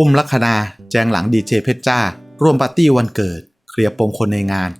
อุ้มลัคนาแจงหลังดีเจเพชรจ้า ร่วมปาร์ตี้วันเกิด เคลียร์ปมคนในงาน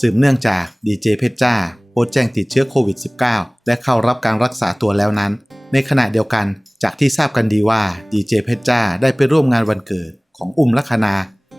สืบเนื่องจากดีเจเพชรจ้าโพสแจ้งติดเชื้อโควิด -19 และเข้ารับการรักษาตัวแล้วนั้น ในขณะเดียวกันจากที่ทราบกันดีว่าดีเจเพชรจ้าได้ไปร่วมงานวันเกิดของอุ้มลัคนา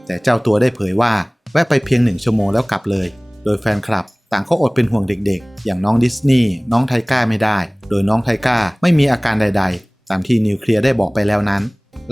แต่เจ้าตัวได้เผยว่าแวะไปเพียงหนึ่งชั่วโมงแล้วกลับเลย โดยแฟนคลับต่างก็อดเป็นห่วงเด็กๆ อย่างน้องดิสนีย์น้องไทก้าไม่ได้ โดยน้องไทก้าไม่มีอาการใด ๆ ตามที่นิวเคลียร์ได้บอกไปแล้วนั้น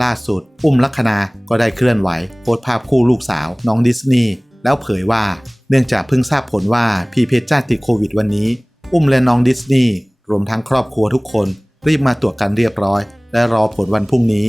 ล่าสุด อุ้มลัคนาก็ได้เคลื่อนไหวโพสภาพคู่ลูกสาว น้องดิสนีย์แล้วเผยว่า เนื่องจากเพิ่งทราบผลว่าพี่เพชรจ้าติดโควิดวันนี้ อุ้มและน้องดิสนีย์รวมทั้งครอบครัวทุกคน รีบมาตรวจกันเรียบร้อย และรอผลวันพรุ่งนี้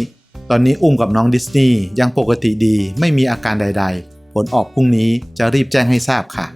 ตอนนี้อุ้มกับน้องดิสนีย์ยังปกติดีไม่มีอาการใด ๆ ผลออกพรุ่งนี้จะรีบแจ้งให้ทราบค่ะ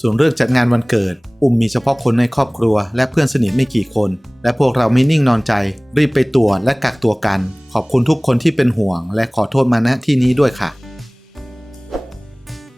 ส่วนเรื่องจัดงานวันเกิด อุ้มมีเฉพาะคนในครอบครัว และเพื่อนสนิทไม่กี่คน และพวกเราไม่นิ่งนอนใจ รีบไปตรวจและกักตัวกัน ขอบคุณทุกคนที่เป็นห่วง และขอโทษมาณที่นี้ด้วยค่ะ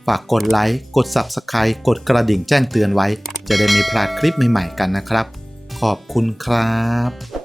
ฝากกดไลค์ กด Subscribe กดกระดิ่งแจ้งเตือนไว้ จะได้ไม่พลาดคลิปใหม่ๆกันนะครับ ขอบคุณครับ